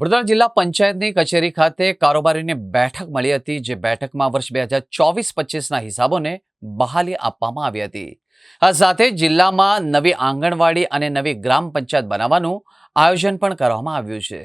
વડોદરા જિલ્લા પંચાયતની કચેરી ખાતે કારોબારીને બેઠક મળી હતી, જે બેઠકમાં વર્ષ બે હજાર ચોવીસ પચીસના હિસાબોને બહાલી આપવામાં આવી હતી. આ સાથે જિલ્લામાં નવી આંગણવાડી અને નવી ગ્રામ પંચાયત બનાવવાનું આયોજન પણ કરવામાં આવ્યું છે.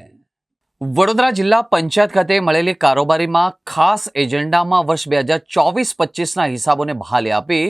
વડોદરા જિલ્લા પંચાયત ખાતે મળેલી કારોબારીમાં ખાસ એજન્ડામાં વર્ષ બે હજાર ચોવીસ પચીસના હિસાબોને બહાલી આપી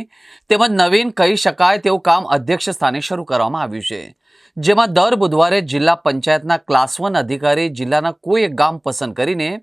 તેમજ નવીન કહી શકાય તેવું કામ અધ્યક્ષ સ્થાને શરૂ કરવામાં આવ્યું છે. જેમાં દર બુધવારે જિલ્લા પંચાયતના ક્લાસ વન અધિકારી જિલ્લાના કોઈ એક ગામ પસંદ કરીને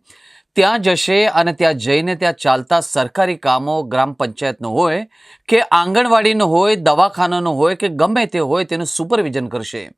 ત્યાં જશે અને ત્યાં જઈને ત્યાં ચાલતા સરકારી કામો ગ્રામ પંચાયતનું હોય કે આંગણવાડીનું હોય, દવાખાનાનું હોય કે ગમે તે હોય તેનું સુપરવિઝન કરશે.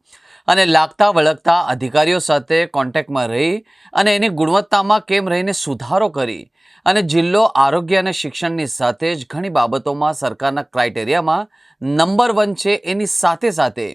અને લાગતા વળગતા અધિકારીઓ સાથે કોન્ટેક્ટમાં રહી અને એની ગુણવત્તામાં કેમ રહીને સુધારો કરી અને જિલ્લો આરોગ્ય અને શિક્ષણની સાથે જ ઘણી બાબતોમાં સરકારના ક્રાઇટેરિયામાં નંબર વન છે એની સાથે સાથે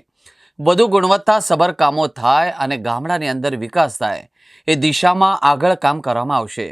વધુ ગુણવત્તાસભર કામો થાય અને ગામડાની અંદર વિકાસ થાય, એ દિશામાં આગળ કામ કરવામાં આવશે.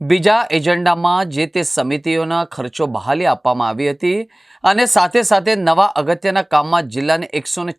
બીજા એજન્ડામાં જે તે સમિતિઓના ખર્ચો બહાલી આપવામાં આવી હતી અને સાથે સાથે નવા અગત્યના કામમાં જિલ્લાની એકસો ને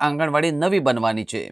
આંગણવાડી નવી બનવાની છે.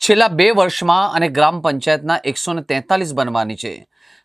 છેલ્લા બે વર્ષમાં અને ગ્રામ પંચાયતના એકસો ને તેતાલીસ બનવાની છે.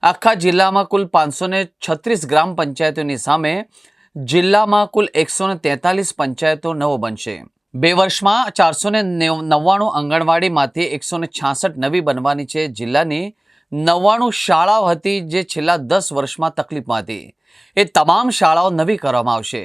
આખા જિલ્લામાં કુલ પાંચસો છત્રીસ ગ્રામ પંચાયતોની સામે જિલ્લામાં કુલ એકસો ને પંચાયતો નવો બનશે. બે વર્ષમાં ચારસો ને નવ્વાણું આંગણવાડીમાંથી એકસો ને છાસઠ નવી બનવાની છે. જિલ્લાની નવ્વાણું શાળાઓ હતી જે છેલ્લા દસ વર્ષમાં તકલીફમાં હતી. એ તમામ શાળાઓ નવી કરવામાં આવશે.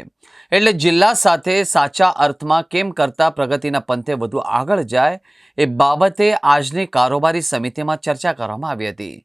એટલે જિલ્લા સાથે સાચા અર્થમાં કેમ કરતા પ્રગતિના પંથે વધુ આગળ જાય એ બાબતે આજની કારોબારી સમિતિમાં ચર્ચા કરવામાં આવી હતી.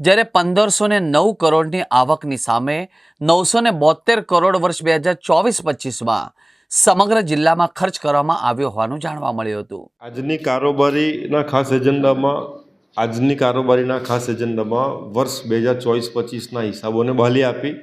જ્યારે પંદરસો ને નવ કરોડની આવકની સામે નવસો ને બોતેર કરોડ વર્ષ બે હજાર ચોવીસ પચીસમાં સમગ્ર જિલ્લામાં ખર્ચ કરવામાં આવ્યો હોવાનું જાણવા મળ્યું હતું. આજની કારોબારીના ખાસ એજન્ડામાં, આજની કારોબારીના ખાસ એજન્ડામાં વર્ષ બે હજાર ચોવીસ પચીસના હિસાબોને બહાલી આપી,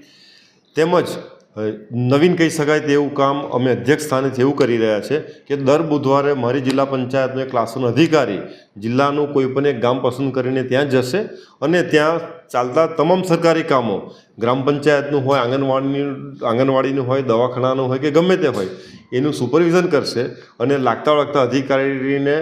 તેમજ નવીન કહી શકાય તેવું કામ અમે અધ્યક્ષ સ્થાનેથી એવું કરી રહ્યા છે કે દર બુધવારે મારી જિલ્લા પંચાયતનો એક ક્લાસનો અધિકારી જિલ્લાનું કોઈ પણ એક ગામ પસંદ કરીને ત્યાં જશે અને ત્યાં ચાલતા તમામ સરકારી કામો, ગ્રામ પંચાયતનું હોય, આંગણવાડીનું આંગણવાડીનું હોય, દવાખાનાનું હોય કે ગમે તે હોય, એનું સુપરવિઝન કરશે અને લાગતા વળગતા અધિકારીને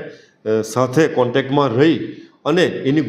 સાથે કોન્ટેક્ટમાં રહી અને એની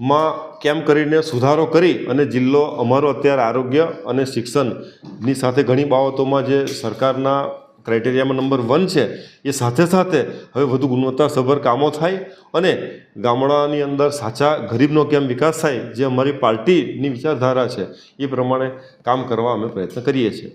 ગુણવત્તામાં કેમ કરીને સુધારો કરી અને જિલ્લો અમારો અત્યારે આરોગ્ય અને શિક્ષણની સાથે ઘણી બાબતોમાં જે સરકારના ક્રાઇટેરિયામાં નંબર વન છે એ સાથે સાથે હવે વધુ ગુણવત્તાસભર કામો થાય અને ગામડાની અંદર સાચા ગરીબનો કેમ વિકાસ થાય જે અમારી પાર્ટીની વિચારધારા છે એ પ્રમાણે કામ કરવા અમે પ્રયત્ન કરીએ છીએ.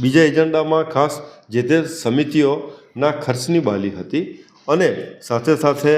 બીજા એજન્ડામાં ખાસ જે તે સમિતિઓના ખર્ચની બાલી હતી અને સાથે સાથે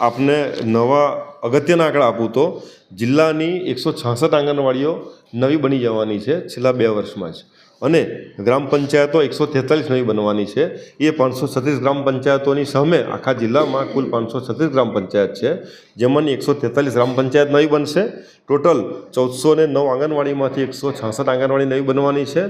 આપને નવા અગત્યના આંકડા આપું તો જિલ્લાની એકસો છાસઠ આંગણવાડીઓ નવી બની જવાની છે છેલ્લા બે વર્ષમાં જ. અને ગ્રામ પંચાયતો એકસો તેતાલીસ નવી બનવાની છે. એ પાંચસો છત્રીસ ગ્રામ પંચાયતોની સામે આખા જિલ્લામાં કુલ પાંચસો છત્રીસ ગ્રામ પંચાયત છે. જેમાંની એકસો તેતાલીસ ગ્રામ પંચાયત નવી બનશે. ટોટલ ચૌદસો ને નવ આંગણવાડીમાંથી એકસો છાસઠ આંગણવાડી નવી બનવાની છે.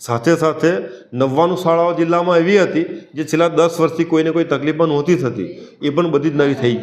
સાથે સાથે નવ્વાણું શાળાઓ જિલ્લામાં એવી હતી જે છેલ્લા દસ વર્ષથી કોઈને કોઈ તકલીફ પણ નહોતી થતી. એ પણ બધી જ નવી થઈ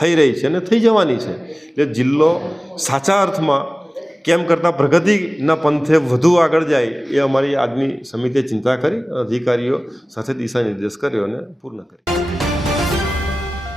થઈ રહી છે અને થઈ જવાની છે. એટલે જિલ્લો સાચા અર્થમાં કેમ કરતાં પ્રગતિના પંથે વધુ આગળ જાય એ અમારી આજની સમિતિએ ચિંતા કરી અધિકારીઓ સાથે દિશા નિર્દેશ કર્યો અને પૂર્ણ કરી